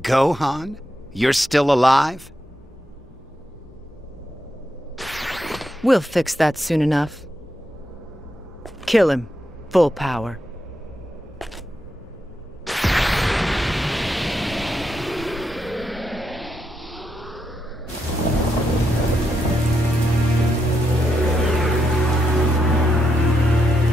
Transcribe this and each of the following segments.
Gohan? You're still alive? We'll fix that soon enough. Kill him. Full power.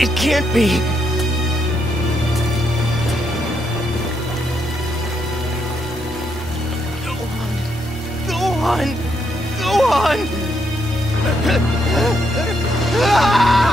It can't be! Gohan! Gohan! Why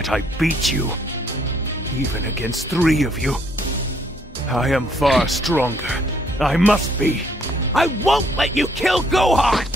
can't I beat you? Even against three of you. I am far stronger. I must be. I won't let you kill Gohan!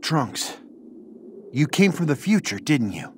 Trunks, you came from the future, didn't you?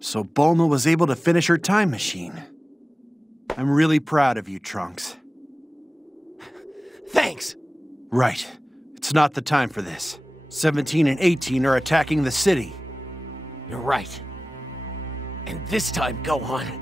So Bulma was able to finish her time machine. I'm really proud of you, Trunks. Thanks! Right. It's not the time for this. 17 and 18 are attacking the city. You're right. And this time, Gohan.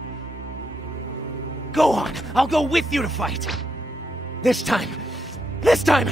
Gohan, I'll go with you to fight. This time, this time,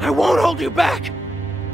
I won't hold you back.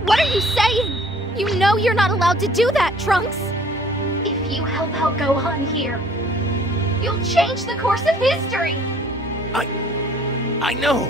What are you saying? You know you're not allowed to do that, Trunks! If you help out Gohan here, you'll change the course of history! I. I know.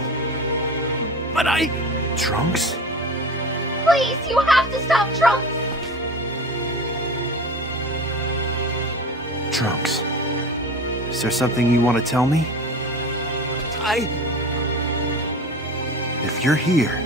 But I. Trunks? Please, you have to stop Trunks! Trunks. Is there something you want to tell me? I. If you're here,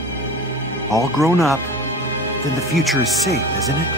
all grown up, then the future is safe, isn't it?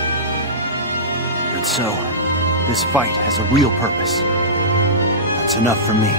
And so, this fight has a real purpose. That's enough for me.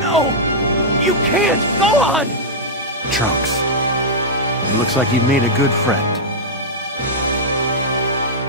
No! You can't! Go on! Trunks. It looks like you've made a good friend.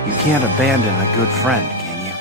You can't abandon a good friend, can you?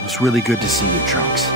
It was really good to see you, Trunks.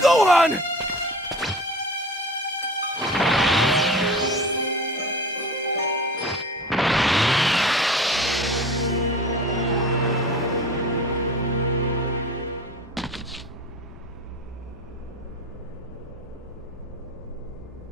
Gohan!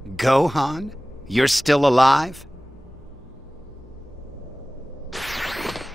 Gohan? You're still alive?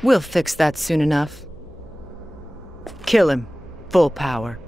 We'll fix that soon enough. Kill him. Full power.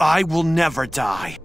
I will never die.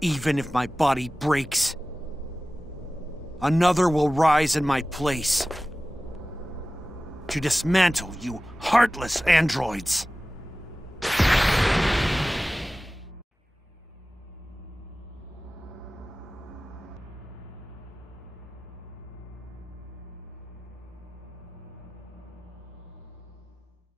Even if my body breaks. Another will rise in my place. To dismantle you heartless androids.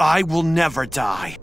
I will never die.